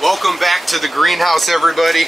Welcome back to the greenhouse, everybody.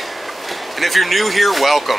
And if you're new here, welcome.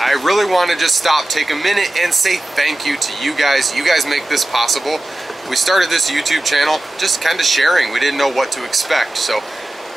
I really want to just stop, take a minute, and say thank you to you guys. You guys make this possible. We started this YouTube channel just kind of sharing. We didn't know what to expect. So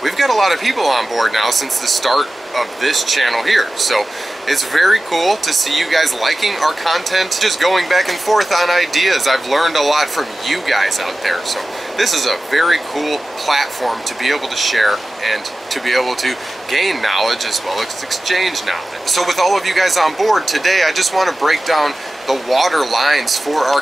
we've got a lot of people on board now since the start of this channel here. So it's very cool to see you guys liking our content, just going back and forth on ideas. I've learned a lot from you guys out there. So this is a very cool platform to be able to share and to be able to gain knowledge as well as exchange knowledge. So with all of you guys on board today, I just want to break down the water lines for our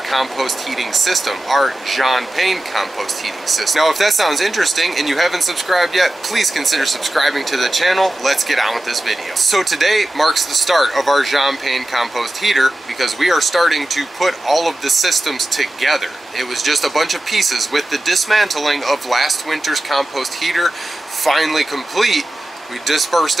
compost heating system, our Jean Pain compost heating system. Now, if that sounds interesting and you haven't subscribed yet, please consider subscribing to the channel. Let's get on with this video. So today marks the start of our Jean Pain compost heater because we are starting to put all of the systems together. It was just a bunch of pieces with the dismantling of last winter's compost heater finally complete we dispersed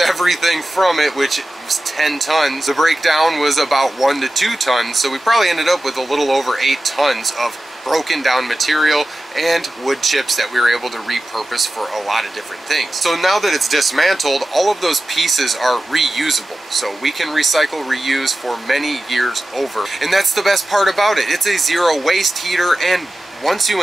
everything from it, which was 10 tons. The breakdown was about 1 to 2 tons, so we probably ended up with a little over 8 tons of broken down material and wood chips that we were able to repurpose for a lot of different things. So now that it's dismantled, all of those pieces are reusable. So we can recycle, reuse for many years over. And that's the best part about it. It's a zero waste heater and once you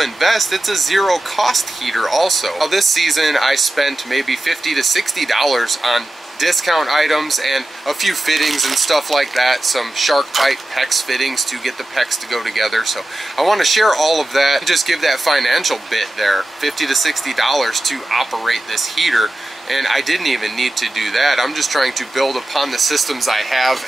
invest, it's a zero cost heater also. Now this season, I spent maybe 50 to $60 on discount items and a few fittings and stuff like that some SharkBite PEX fittings to get the PEX to go together. So I want to share all of that. Just give that financial bit there 50 to 60 dollars to operate this heater and I didn't even need to do that. I'm just trying to build upon the systems I have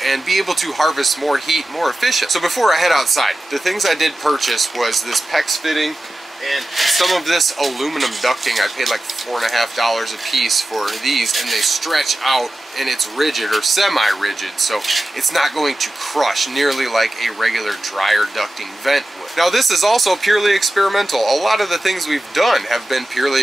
and be able to harvest more heat more efficient. So before I head outside, the things I did purchase was this PEX fitting and some of this aluminum ducting. I paid like four and a half dollars a piece for these and they stretch out and it's rigid or semi-rigid so it's not going to crush nearly like a regular dryer ducting vent Now this is also purely experimental. A lot of the things we've done have been purely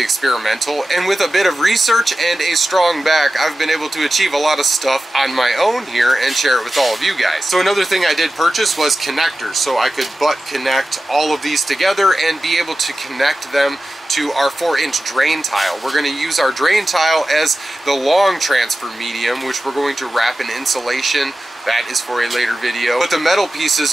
experimental and with a bit of research and a strong back I've been able to achieve a lot of stuff on my own here and share it with all of you guys. So another thing I did purchase was connectors so I could butt connect all of these together and be able to connect them to our 4 inch drain tile. We're going to use our drain tile as the long transfer medium which we're going to wrap in insulation that is for a later video. But the metal pieces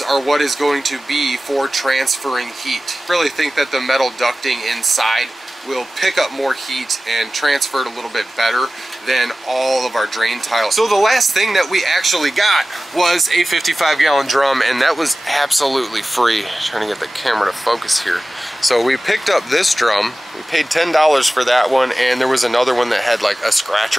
are what is going to be for transferring heat. I really think that the metal ducting inside will pick up more heat and transfer it a little bit better than all of our drain tiles. So the last thing that we actually got was a 55 gallon drum and that was absolutely free. trying to get the camera to focus here. So we picked up this drum, we paid $10 for that one and there was another one that had like a scratch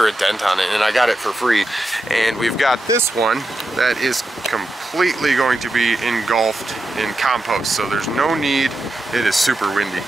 or a dent on it and I got it for free. And we've got this one that is completely going to be engulfed in compost. So there's no need, it is super windy.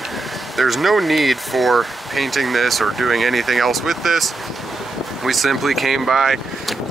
There's no need for painting this or doing anything else with this. We simply came by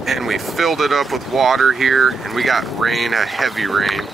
and we filled it up with water here and we got rain, a heavy rain.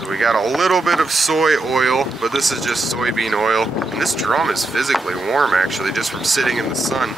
So we got a little bit of soy oil, but this is just soybean oil. And this drum is physically warm actually, just from sitting in the sun.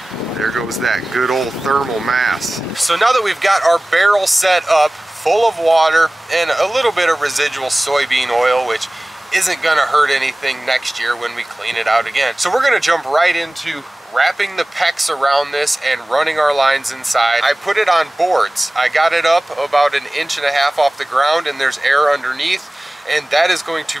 There goes that good old thermal mass. So now that we've got our barrel set up, full of water and a little bit of residual soybean oil, which isn't gonna hurt anything next year when we clean it out again. So we're gonna jump right into wrapping the PEX around this and running our lines inside. I put it on boards. I got it up about an inch and a half off the ground and there's air underneath and that is going to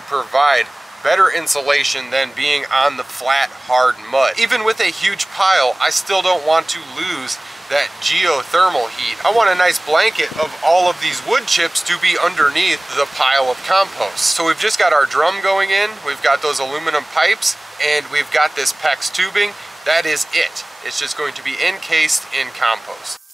provide better insulation than being on the flat, hard mud. Even with a huge pile, I still don't want to lose that geothermal heat. I want a nice blanket of all of these wood chips to be underneath the pile of compost. So we've just got our drum going in, we've got those aluminum pipes, and we've got this PEX tubing. That is it. It's just going to be encased in compost.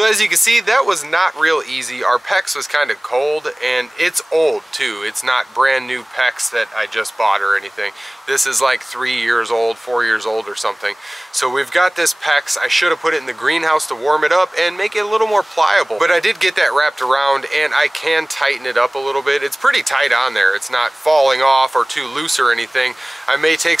So as you can see, that was not real easy. Our PEX was kind of cold and it's old too. It's not brand new PEX that I just bought or anything. This is like three years old, four years old or something. So we've got this PEX. I should have put it in the greenhouse to warm it up and make it a little more pliable. But I did get that wrapped around and I can tighten it up a little bit. It's pretty tight on there. It's not falling off or too loose or anything. I may take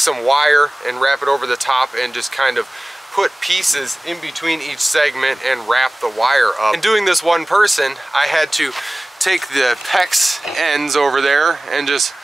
some wire and wrap it over the top and just kind of put pieces in between each segment and wrap the wire up. And doing this one person, I had to take the PEX ends over there and just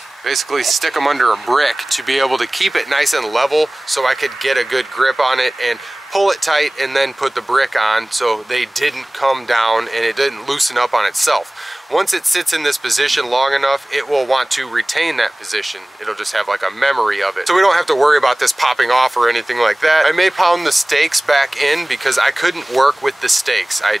basically stick them under a brick to be able to keep it nice and level so I could get a good grip on it and pull it tight and then put the brick on so they didn't come down and it didn't loosen up on itself. Once it sits in this position long enough, it will want to retain that position. It'll just have like a memory of it. So we don't have to worry about this popping off or anything like that. I may pound the stakes back in because I couldn't work with the stakes. I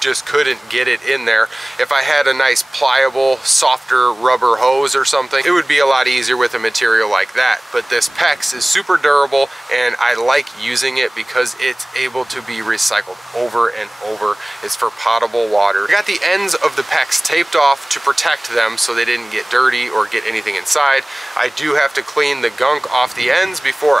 just couldn't get it in there. If I had a nice pliable, softer rubber hose or something, it would be a lot easier with a material like that. But this PEX is super durable and I like using it because it's able to be recycled over and over. It's for potable water. I got the ends of the PEX taped off to protect them so they didn't get dirty or get anything inside. I do have to clean the gunk off the ends before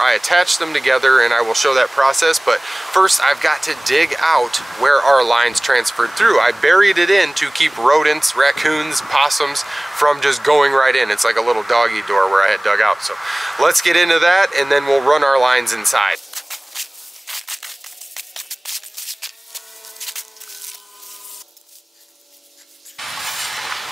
I attach them together and I will show that process. But first I've got to dig out where our lines transferred through. I buried it in to keep rodents, raccoons, possums from just going right in. It's like a little doggy door where I had dug out. So let's get into that and then we'll run our lines inside.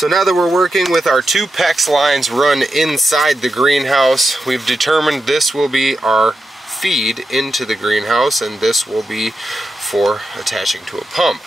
So now that we're working with our two PEX lines run inside the greenhouse, we've determined this will be our feed into the greenhouse and this will be for attaching to a pump.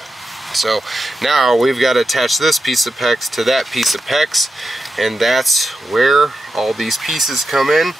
So now we've got to attach this piece of PEX to that piece of PEX and that's where all these pieces come in.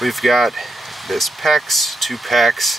We've got this PEX, two PEX,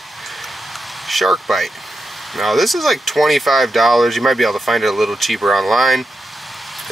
SharkBite. Now this is like $25. You might be able to find it a little cheaper online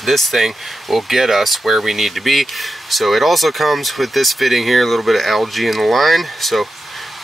this thing will get us where we need to be. So it also comes with this fitting here, a little bit of algae in the line. So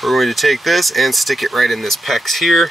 we're going to take this and stick it right in this PEX here.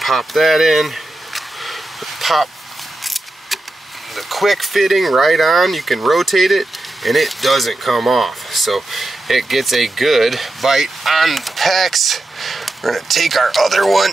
Pop that in. Pop the quick fitting right on. You can rotate it and it doesn't come off. So it gets a good bite on PEX. We're gonna take our other one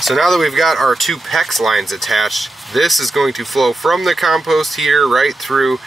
So now that we've got our two PEX lines attached, this is going to flow from the compost heater right through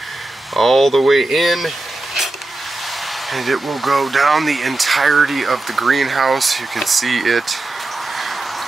all the way in and it will go down the entirety of the greenhouse. You can see it.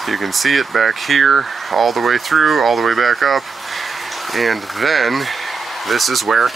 You can see it back here all the way through, all the way back up. And then this is where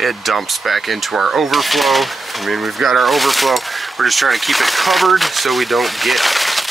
it dumps back into our overflow. I mean, we've got our overflow. We're just trying to keep it covered so we don't get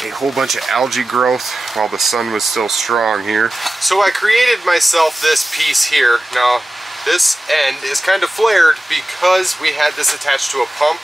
a whole bunch of algae growth while the sun was still strong here. So I created myself this piece here. Now this end is kind of flared because we had this attached to a pump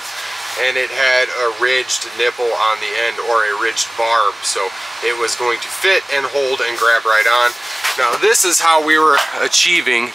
and it had a ridged nipple on the end or a ridged barb so it was going to fit and hold and grab right on. Now this is how we were achieving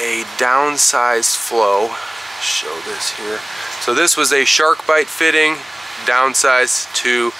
a downsized flow. Show this here. So this was a SharkBite fitting downsized to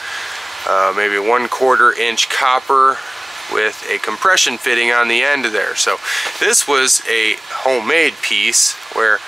uh, maybe one quarter inch copper with a compression fitting on the end of there. So this was a homemade piece where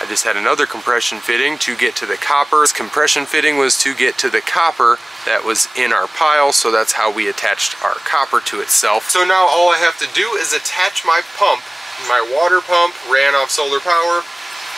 I just had another compression fitting to get to the copper. This compression fitting was to get to the copper that was in our pile, so that's how we attached our copper to itself. So now all I have to do is attach my pump. My water pump ran off solar power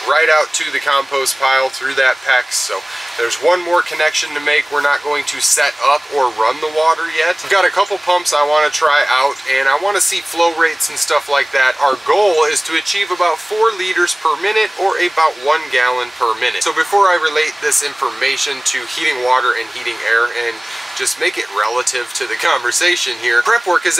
right out to the compost pile through that PEX. So there's one more connection to make. We're not going to set up or run the water yet. I've got a couple pumps I want to try out and I want to see flow rates and stuff like that. Our goal is to achieve about four liters per minute or about one gallon per minute. So before I relate this information to heating water and heating air and just make it relative to the conversation here. Prep work is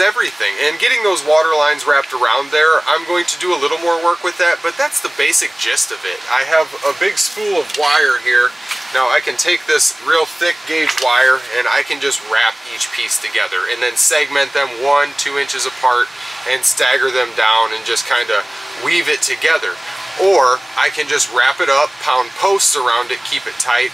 everything, and getting those water lines wrapped around there, I'm going to do a little more work with that, but that's the basic gist of it. I have a big spool of wire here. Now I can take this real thick gauge wire and I can just wrap each piece together and then segment them one, two inches apart and stagger them down and just kind of weave it together. Or I can just wrap it up, pound posts around it, keep it tight.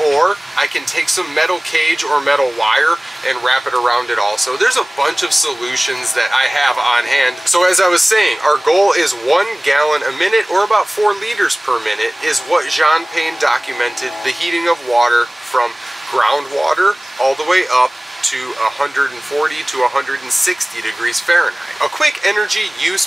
Or I can take some metal cage or metal wire and wrap it around it also. There's a bunch of solutions that I have on hand. So as I was saying, our goal is one gallon a minute or about four liters per minute is what Jean Pain documented the heating of water from groundwater all the way up to 140 to 160 degrees Fahrenheit. A quick energy use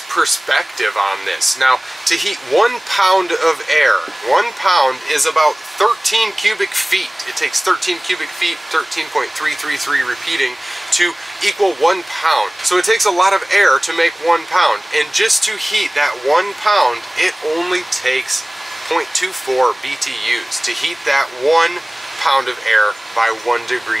perspective on this. Now, to heat one pound of air, one pound is about 13 cubic feet. It takes 13 cubic feet, 13.333 repeating, to equal one pound. So it takes a lot of air to make one pound. And just to heat that one pound, it only takes 0.24 BTUs to heat that one pound of air by one degree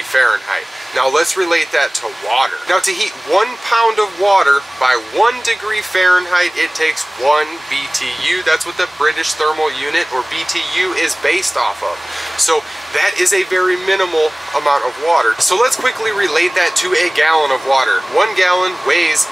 Fahrenheit. Now let's relate that to water. Now to heat one pound of water by one degree Fahrenheit, it takes one BTU. That's what the British thermal unit or BTU is based off of. So that is a very minimal amount of water. So let's quickly relate that to a gallon of water. One gallon weighs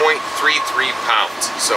8.33 pounds. So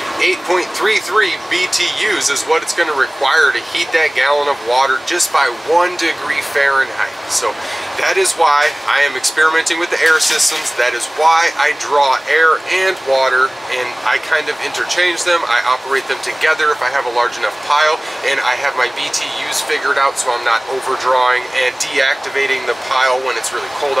8.33 BTUs is what it's going to require to heat that gallon of water just by one degree Fahrenheit. So that is why I am experimenting with the air systems. That is why I draw air and water and I kind of interchange them. I operate them together if I have a large enough pile and I have my BTUs figured out so I'm not overdrawing and deactivating the pile when it's really cold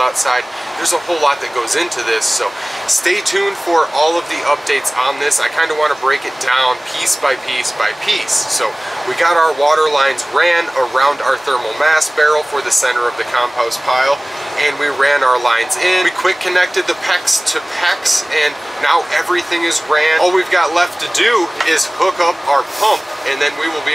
outside. There's a whole lot that goes into this. So stay tuned for all of the updates on this. I kind of want to break it down piece by piece by piece. So we got our water lines ran around our thermal mass barrel for the center of the compost pile and we ran our lines in. We quick connected the PEX to PEX and now everything is ran. All we've got left to do is hook up our pump and then we will be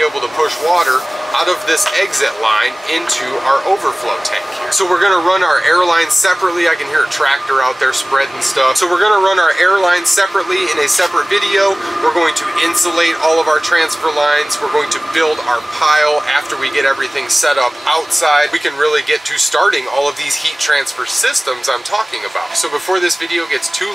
able to push water out of this exit line into our overflow tank here. So we're gonna run our air lines separately. I can hear a tractor out there spreading stuff. So we're gonna run our air lines separately in a separate video. We're going to insulate all of our transfer lines. We're going to build our pile after we get everything set up outside. We can really get to starting all of these heat transfer systems I'm talking about. So before this video gets too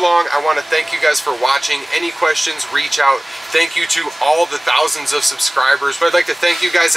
long, I wanna thank you guys for watching. Any questions, reach out. Thank you to all the thousands of subscribers. But I'd like to thank you guys